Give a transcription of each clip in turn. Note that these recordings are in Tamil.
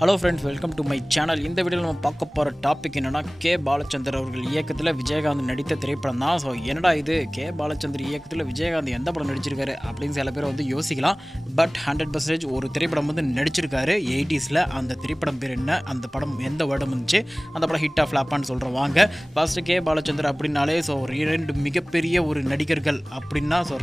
Hello friends welcome to my channel இந்த வீடியோவில் நம்ம பார்க்க போகிற டாபிக் என்னென்னா கே பாலச்சந்தர் அவர்கள் இயக்கத்தில் விஜயகாந்த் நடித்த திரைப்படம் தான். ஸோ என்னடா இது? கே பாலச்சந்தர் இயக்கத்தில் விஜயகாந்த் எந்த படம் நடிச்சிருக்காரு அப்படின்னு சில பேர் வந்து யோசிக்கலாம். பட் ஹண்ட்ரட் பர்சன்டேஜ் ஒரு திரைப்படம் வந்து நடிச்சிருக்காரு. எயிட்டிஸில் அந்த திரைப்படம் பேர் என்ன? அந்த படம் எந்த வருடம் இருந்துச்சு? அந்த படம் ஹிட் ஆஃப் லாப்பான்னு சொல்கிறோம் வாங்க ஃபஸ்ட்டு கே பாலச்சந்தர் அப்படின்னாலே ஸோ ஒரு இரண்டு மிகப்பெரிய ஒரு நடிகர்கள் அப்படின்னா ஸோ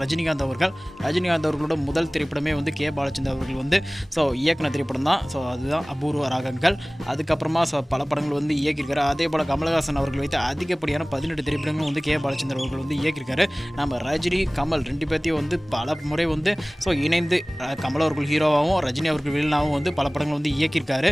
ரஜினிகாந்த் அவர்கள். ரஜினிகாந்த் அவர்களோட முதல் திரைப்படமே வந்து கே பாலச்சந்தர் அவர்கள் வந்து ஸோ இயக்குன திரைப்படம் தான். ஸோ அதுதான். பூர்வ ராகங்கள். அதுக்கப்புறமா பல படங்கள் வந்து இயக்கியிருக்காரு. அதே போல் கமலஹாசன் அவர்கள் வைத்து அதிகப்படியான பதினெட்டு திரைப்படங்களும் வந்து கே. பாலச்சந்தர் அவர்கள் வந்து இயக்கியிருக்காரு. நம்ம ரஜினி கமல் ரெண்டு பேர்த்தையும் வந்து பல முறை வந்து ஸோ இணைந்து கமல் அவர்கள் ஹீரோவாகவும் ரஜினி அவர்கள் வில்லனாகவும் வந்து பல படங்கள் வந்து இயக்கியிருக்காரு.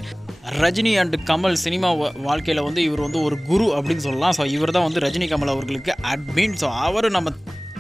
ரஜினி அண்ட் கமல் சினிமா வாழ்க்கையில் வந்து இவர் வந்து ஒரு குரு அப்படின்னு சொல்லலாம். ஸோ இவர் தான் வந்து ரஜினி கமல் அவர்களுக்கு அட்மின் ஸோ அவர் நம்ம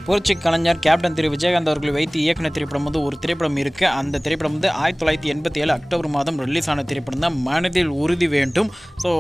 புரட்சி கலைஞர் கேப்டன் திரு விஜயகாந்த் அவர்களை வைத்து இயக்குன திரைப்படம் வந்து ஒரு திரைப்படம் இருக்குது அந்த திரைப்படம் வந்து ஆயிரத்தி தொள்ளாயிரத்தி எண்பத்தி ஏழு அக்டோபர் மாதம் ரிலீஸ் ஆன திரைப்படம் தான் மனதில் உறுதி வேண்டும். ஸோ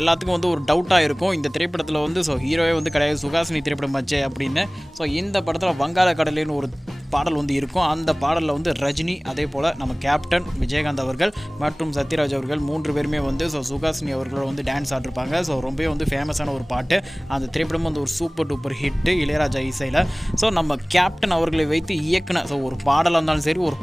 எல்லாத்துக்கும் வந்து ஒரு டவுட்டாக இருக்கும். இந்த திரைப்படத்தில் வந்து ஸோ ஹீரோவே வந்து கிடையாது. சுகாசினி திரைப்படம் ஆச்சே அப்படின்னு. ஸோ இந்த படத்தில் வங்காள கடலின்னு ஒரு பாடல் வந்து இருக்கும். அந்த பாடலில் வந்து ரஜினி அதே போல் நம்ம கேப்டன் விஜயகாந்த் அவர்கள் மற்றும் சத்யராஜ் அவர்கள் மூன்று பேருமே வந்து ஸோ சுகாசினி அவர்களோட வந்து டான்ஸ் ஆடிருப்பாங்க. ஸோ ரொம்பவே வந்து ஃபேமஸான ஒரு பாட்டு. அந்த திரைப்படம் வந்து ஒரு சூப்பர் டூப்பர் ஹிட்டு இளையராஜா இசையில். ஸோ நம்ம கேப்டன் அவர்களை வைத்து இயக்குன ஸோ ஒரு பாடலாக இருந்தாலும் சரி ஒரு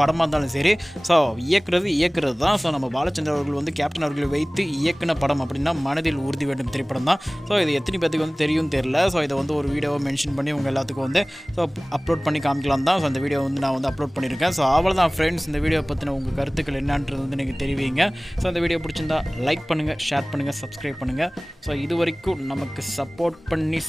படமாக இருந்தாலும் சரி ஸோ இயக்குறது இயக்குறது தான். ஸோ நம்ம பாலச்சந்திர அவர்கள் வந்து கேப்டன் அவர்களை வைத்து இயக்குன படம் அப்படின்னா மனதில் உறுதி வேண்டும் திரைப்படம் தான். ஸோ இது எத்தனை பேத்துக்கு வந்து தெரியும் தெரியல. ஸோ இதை வந்து ஒரு வீடியோவை மென்ஷன் பண்ணி உங்கள் எல்லாத்துக்கும் வந்து ஸோ அப்லோட் பண்ணி காமிக்கலாம் தான் ஸோ அந்த வீடியோ வந்து நான் வந்து அப்லோட் பண்ணியிருக்கேன். ஸோ அவ்வளோதான் ஃப்ரெண்ட்ஸ் இந்த வீடியோ பற்றின உங்கள் கருத்துக்கள் என்னன்றது வந்து நீங்கள் தெரிவிங்க. ஸோ அந்த வீடியோ பிடிச்சிருந்தா லைக் பண்ணுங்கள் ஷேர் பண்ணுங்கள் சப்ஸ்கிரைப் பண்ணுங்கள் ஸோ இது வரைக்கும் நமக்கு சப்போர்ட் பண்ணி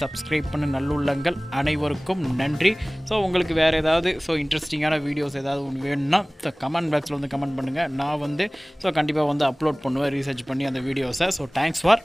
சப்ஸ்கிரைப் பண்ண நல்லுள்ளங்கள் அனைவருக்கும் நன்றி. ஸோ உங்களுக்கு வேறு ஏதாவது ஸோ இன்ட்ரெஸ்டிங்கான வீடியோஸ் ஏதாவது ஒன்று வேணும்னா ஸோ கமெண்ட் பாக்ஸில் வந்து கமெண்ட் பண்ணுங்கள் நான் வந்து ஸோ கண்டிப்பாக வந்து அப்லோட் பண்ணுவேன் ரீசர்ச் பண்ணி அந்த வீடியோஸை ஸோ தேங்க்ஸ் ஃபார்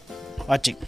வாட்சிங்